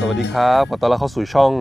สวัสดีครับขอต้อนรับเข้าสู่ช่อง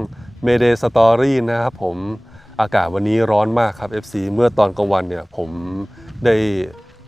Mayday Story นะครับผมอากาศวันนี้ร้อนมากครับ FC เมื่อตอนกลางวันเนี่ยผมได้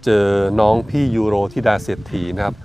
เจอน้องพี่ยูโรที่ดาเศรษฐีนะครับ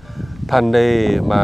ท่านได้มา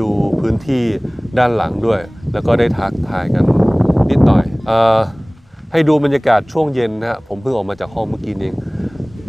ดูพื้นที่ด้านหลังด้วย แล้วก็ได้ทักทายกันนิดหน่อยเออ ให้ดูบรรยากาศช่วงเย็นนะฮะผมเพิ่งออกมาจากห้องเมื่อกี้เอง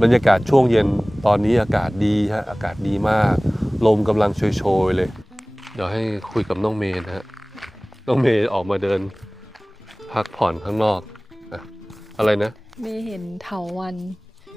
บรรยากาศช่วงเย็นตอนนี้อากาศดีฮะอากาศดีมาก ลมกำลังโชยๆเลย เดี๋ยวให้คุยกับน้องเมย์นะฮะน้องเมย์ออกมาเดิน พักผ่อนข้างนอกอะอะไรนะไม่เห็นเถาวัน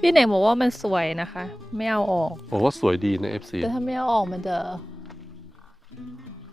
พี่เน่งบอกว่ามันสวยนะคะ ไม่เอาออกผมว่าสวยดีนะ FC แต่ถ้าไม่เอาออกมันจะ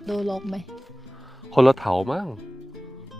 ดูรกไหมคนละเถามั้ง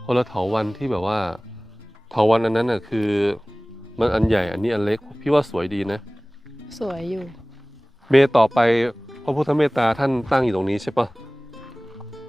คนละเถาวันที่แบบว่า เถาวันอันนั้นน่ะคือ มันอันใหญ่อันนี้อันเล็ก พี่ว่าสวยดีนะ สวยอยู่ เมย์ต่อไปพระพุทธเมตตาท่านตั้งอยู่ตรงนี้ใช่ปะ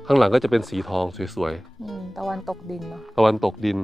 ข้างหลังก็จะเป็นสีทองสวยอืมตะวันตกดินเนาะๆ ตะวันตกดิน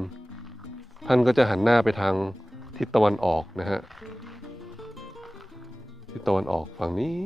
ท่านก็จะหันหน้าไปทางทิศตะวันออกนะฮะ ทิศตะวันออกฝั่งนี้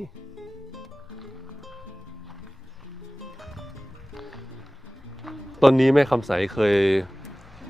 ต้นนี้แม่คำใสเคย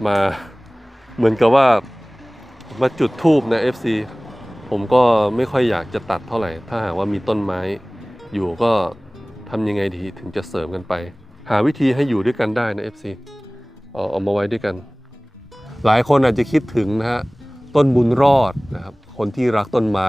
มา เหมือนกับว่ามาจุดทูบนะ FC ผมก็ไม่ค่อยอยากจะตัดเท่าไหร่ ถ้าหากว่ามีต้นไม้อยู่ก็ทำยังไงดีถึงจะเสริมกันไป หาวิธีให้อยู่ด้วยกันได้นะ FC เอาเอามาไว้ด้วยกัน หลายคนอาจจะคิดถึงนะฮะต้นบุญรอดนะครับ คนที่รักต้นไม้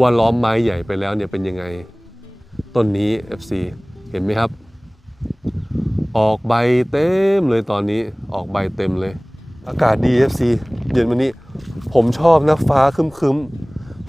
ว่าล้อมไม้ใหญ่ไปแล้วเนี่ยเป็นยังไง ต้นนี้ FC เห็นไหมครับ ออกใบเต็มเลยตอนนี้ออกใบเต็มเลย อากาศดี FC เย็นวันนี้ ผมชอบนะฟ้าครึ้ม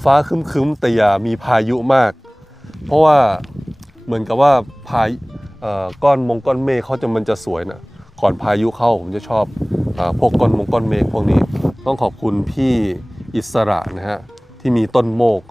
ฟ้าครึ้มแต่อย่ามีพายุมาก เพราะว่าเหมือนกับว่าพายอ่อก้อนมงก้อนเมฆเขาจะมันจะสวยนะก่อนพายุเข้าผมจะชอบอาพวกก้อนมงก้อนเมฆพวกนี้ ต้องขอบคุณพี่อิสระนะฮะที่มีต้นโมก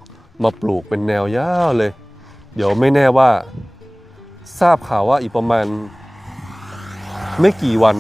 มาปลูกเป็นแนวยาวเลย เดี๋ยวไม่แน่ว่าทราบข่าวว่าอีกประมาณไม่กี่วัน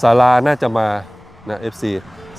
ศาลาน่าจะมา นะ FC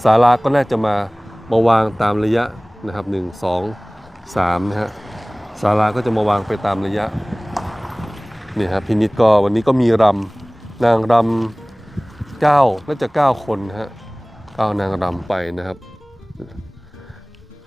ศาลาก็น่าจะมามาวางตามระยะนะครับ 1 2 3นะฮะศาลาก็จะมาวางไปตามระยะนี่ครับพินิจก็วันนี้ก็มีรำนางรำเก้าน่าจะ 9 คนนะฮะเก้านางรำไปนะครับ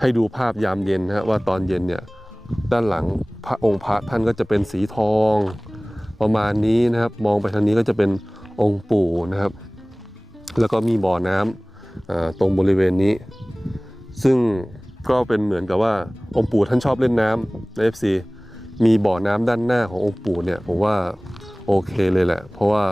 ให้ดูภาพยามเย็นนะฮะว่าตอนเย็นเนี่ยด้านหลังพระองค์พระท่านก็จะเป็นสีทอง ประมาณนี้นะครับ มองไปทางนี้ก็จะเป็นองค์ปู่นะครับ แล้วก็มีบ่อน้ำอ่าตรงบริเวณนี้ ซึ่งก็เป็นเหมือนกับว่าองค์ปู่ท่านชอบเล่นน้ำใน FC มีบ่อน้ำด้านหน้าขององค์ปู่เนี่ยผมว่าโอเคเลยแหละ เพราะว่า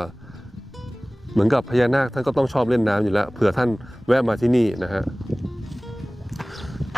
เหมือนกับพญานาคท่านก็ต้องชอบเล่นน้ำอยู่แล้วเผื่อท่านแวะมาที่นี่นะฮะ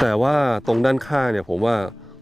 แต่ว่าตรงด้านข้างเนี่ยผมว่า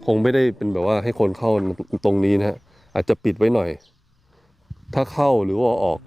คงไม่ได้เป็นแบบว่าให้คนเข้าตรงนี้นะฮะอาจจะปิดไว้หน่อย ถ้าเข้าหรือว่าออก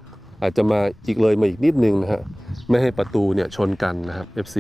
อาจจะมาอีกเลยมาอีกนิดนึงนะฮะไม่ให้ประตูเนี่ยชนกันนะครับ FC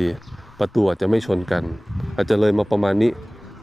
ประตูอาจจะไม่ชนกัน อาจจะเลยมาประมาณนี้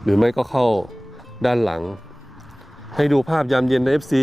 หรือไม่ก็เข้าด้านหลัง ให้ดูภาพยามเย็นใน FC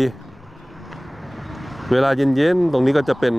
เวลาเย็นๆตรงนี้ก็จะเป็น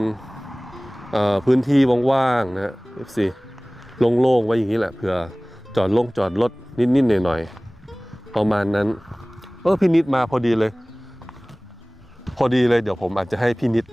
พื้นที่ว่างๆนะฮะ FC โล่งๆไว้อย่างนี้แหละเผื่อจอดลงจอดรถนิดๆหน่อยๆประมาณนั้นเออพี่นิดมาพอดีเลย พอดีเลยเดี๋ยวผมอาจจะให้พี่นิด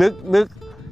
นึกนึก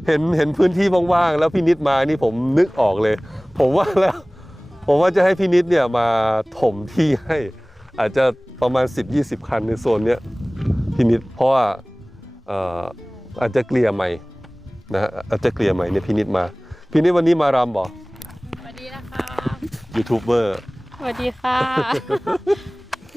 เห็นเห็นพื้นที่ว่างๆแล้วพี่นิดมานี่ผมนึกออกเลย ผมว่าแล้ว ผมว่าจะให้พี่นิดเนี่ยมาถมที่ให้ อาจจะประมาณ 10-20 คันในโซนเนี้ยพี่นิดเพราะว่าเอ่ออาจจะเกลี่ยใหม่นะฮะอาจจะเกลี่ยใหม่เนี่ยพี่นิดมาพี่นิดวันนี้มารำบอสวัสดีนะคะยูทูบเบอร์สวัสดีค่ะ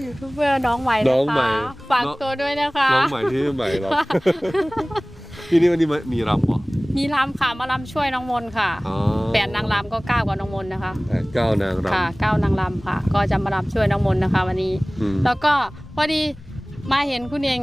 ยูทูบเบอร์น้องใหม่น้นะองใหม่คะฝากตัวด้วยนะคะ น้องใหม่ที่ใหม่เราพี่นิดวันนี้มามีรำบอมีรำค่ะ มาลำช่วยน้องมนต์ค่ะอ๋อแปดนางรำก็เก้ากับน้องมนต์นะคะแปดเก้านางรค่ะเก้านางรำค่ะ ก็จะมาลำช่วยน้องมนต์นะคะ วันนี้ำอืมแล้วก็พอดีมาเห็นคุณเอง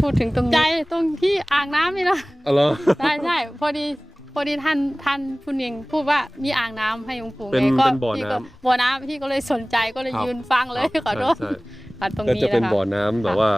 พูดถึงตรงใจตรงที่อ่างน้ำนี่นะอ๋อเหรอใช่ใช่พอดี พอดีท่านท่านคุณเองพูดว่ามีอ่างน้ำให้องค์ปู่เป็นไงก็เป็นบ่อพี่ก็น้ำ บ่อน้ำพี่ก็เลยสนใจก็เลยครับยืนฟังเลยขอโทษใช่ใช่ค่ะตรงก็นี้จะเป็นนะคะบ่อน้ำแบบว่า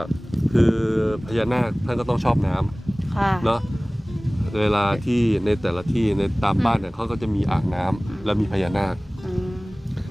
คือพญานาคท่านก็ต้องชอบน้ำค่ะ เนาะเวลาที่ในแต่ละที่ในตามบ้านเนี่ยเขาก็จะมีอ่างน้ำอืมแล้วมีพญานาค อืม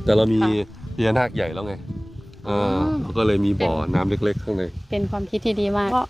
แต่เรามีค่พญานาคใหญ่แล้วไงเออออเราก็เลยมีบ่อน้ำเล็กๆข้างใน เป็นความคิดที่ดีมากเพราะ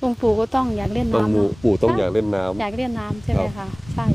หลวงปู่ก็ต้องอยากเล่นต้องน้ำมูเนอะปู่ต้องอยากเล่นน้ำ อยากเล่นน้ำใช่ไหมครัคะบใช่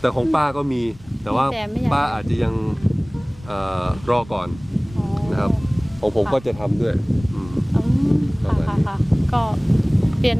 แต่ของป้าก็มี แต่ว่าแต่ไม่อยาก ป้าอาจจะยังเอ่อรอก่อน อ๋อนะครับ ของผมค่ะก็จะทำด้วยอืม อืมประค่ะมาณค่ะนี้ค่ะก็เป็น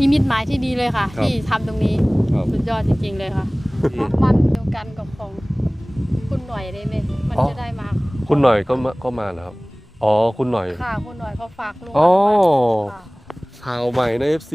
นิมิตหมายที่ดีเลยค่ะ ครับ ที่ทำตรงนี้ครับ สุดยอดจริงๆเลยค่ะวันเดียวกันกับของคุณหน่อยได้ไหมมันอ๋อ จะได้มาคุณหน่อยก็มาก็มาแล้วครับ อ๋อ คุณหน่อย ค่ะคุณหน่อยเขาฝากลุงอ๋อค่ะ ข่าวใหม่ใน FC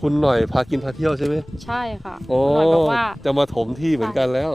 คุณหน่อยพากินพาเที่ยวใช่ไหมใช่ค่ะโอ้คุณหน่อยบอกว่าจะมาถมที่เหมือนกันแล้ว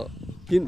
กิน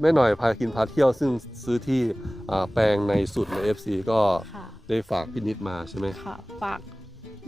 แม่หน่อยพากินพาเที่ยวซึ่งซื้อที่อ่าแปลงในสุดใน FC ก็ค่ะได้ฝากพินิดมาใช่ไหมค่ะ ฝาก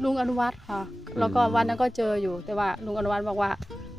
ลุงอนุวัฒน์ค่ะ แล้วก็อืมวันนั้นก็เจออยู่ แต่ว่าลุงอนุวัฒน์บอกว่า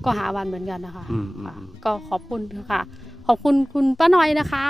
ก็หาวันเหมือนกันนะคะอืมอืมค่ะอืมก็ขอบคุณค่ะ ขอบคุณคุณป้าหน่อยนะคะ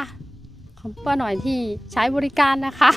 ขอบคุณป้าหน่อยที่ใช้บริการนะคะ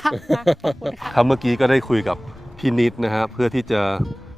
ขอบคุณค่ะครับเมื่อกี้ก็ได้คุยกับ พี่นิดนะฮะเพื่อที่จะ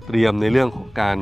เตรียมในเรื่องของการ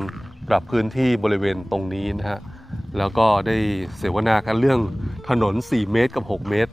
ปรับพื้นที่บริเวณตรงนี้นะฮะแล้วก็ได้เสวนากันเรื่องถนน 4 เมตรกับ 6 เมตร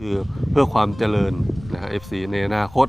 คือเพื่อความเจริญนะฮะ FC ในอนาคต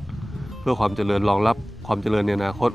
เพื่อความเจริญรองรับความเจริญในอนาคต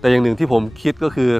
แต่อย่างหนึ่งที่ผมคิดก็คือ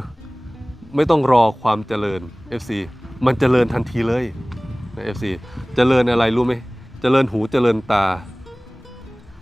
ไม่ต้องรอความเจริญ FC มันเจริญทันทีเลยนะ FC เจริญอะไรรู้ไหมเจริญหูเจริญตา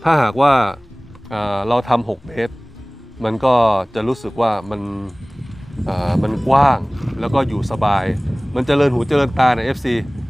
ถ้าหากว่า เราทำ6เมตร มันก็จะรู้สึกว่ามันมันกว้างแล้วก็อยู่สบาย มันเจริญหูเจริญตาใน FC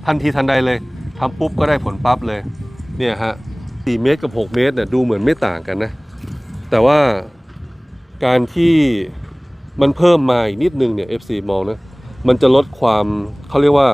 ทันทีทันใดเลยทำปุ๊บก็ได้ผลปั๊บเลยเนี่ยฮะ4เมตรกับ 6 เมตรเนี่ยดูเหมือนไม่ต่างกันนะ แต่ว่าการที่มันเพิ่มมาอีกนิดนึงเนี่ย FC มองนะมันจะลดความเขาเรียกว่า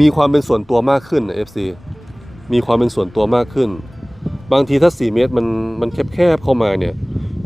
มีความเป็นส่วนตัวมากขึ้นนะ FC มีความเป็นส่วนตัวมากขึ้น บางทีถ้า 4 เมตรมันมันแคบๆเข้ามาเนี่ย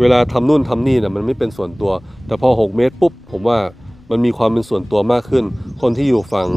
เวลาทำนู่นทำนี่เนี่ยมันไม่เป็นส่วนตัว แต่พอ 6 เมตรปุ๊บผมว่ามันมีความเป็นส่วนตัวมากขึ้น คนที่อยู่ฝั่ง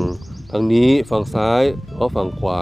ทางนี้ฝั่งซ้ายหรือฝั่งขวา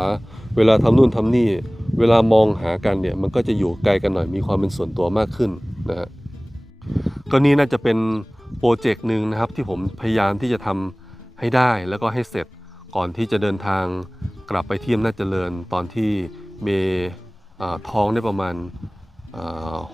เวลาทำนู่นทำนี่ เวลามองหากันเนี่ยมันก็จะอยู่ไกลกันหน่อยมีความเป็นส่วนตัวมากขึ้นนะฮะก็นี่น่าจะเป็นโปรเจกต์หนึ่งนะครับที่ผมพยายามที่จะทำให้ได้แล้วก็ให้เสร็จก่อนที่จะเดินทางกลับไปที่อำนาจเจริญตอนที่เมย์อ่า ท้องได้ประมาณ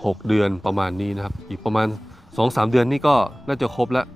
หกเดือนประมาณนี้นะครับ อีกประมาณ 2-3 เดือนนี่ก็น่าจะครบแล้ว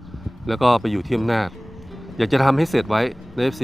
แล้วก็ไปอยู่ที่อำนาจ อยากจะทำให้เสร็จไว้ใน FC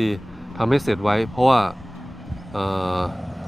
ทำให้เสร็จไว้ เพราะว่า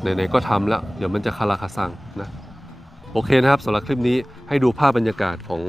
ไหนๆก็ทำแล้ว เดี๋ยวมันจะคาราคาซังนะโอเคนะครับสำหรับคลิปนี้ให้ดูภาพบรรยากาศของ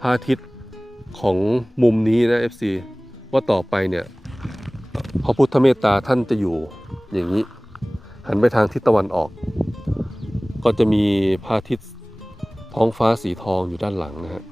พระอาทิตย์ของมุมนี้นะ FC ว่าต่อไปเนี่ยพระพุทธเมตตาท่านจะอยู่อย่างนี้ หันไปทางทิศตะวันออก ก็จะมีพระอาทิตย์ท้องฟ้าสีทองอยู่ด้านหลังนะฮะ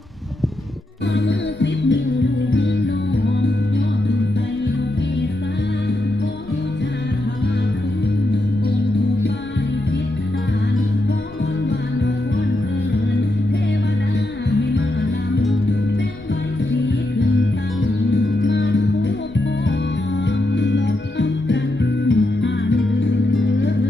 ห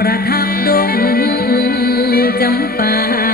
ประทับดงจำปา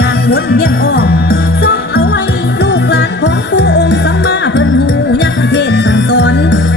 ยางวนเวียนออมซอมเอาไว้ลูกหลานของผู้องค์สัมมาเพิ่ยักเทศสังสน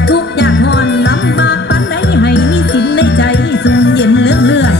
ทุกอยางหอนลำบาปันใดให้มีสินในใจสุงเย็นเลื่องเลื่อย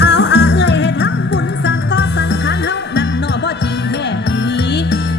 เอาอาเอ่ยให้ทำบุญสร้างก็สังขารเฮานั่นหนอบ่จริงแท้อี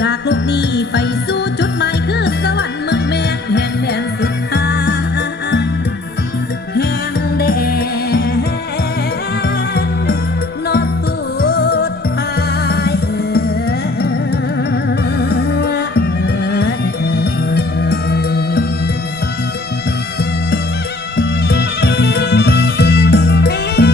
จากโลกนี้ไปสู่จุดหมายคือสวรรค์เมืองแม่แห่งแดนสุ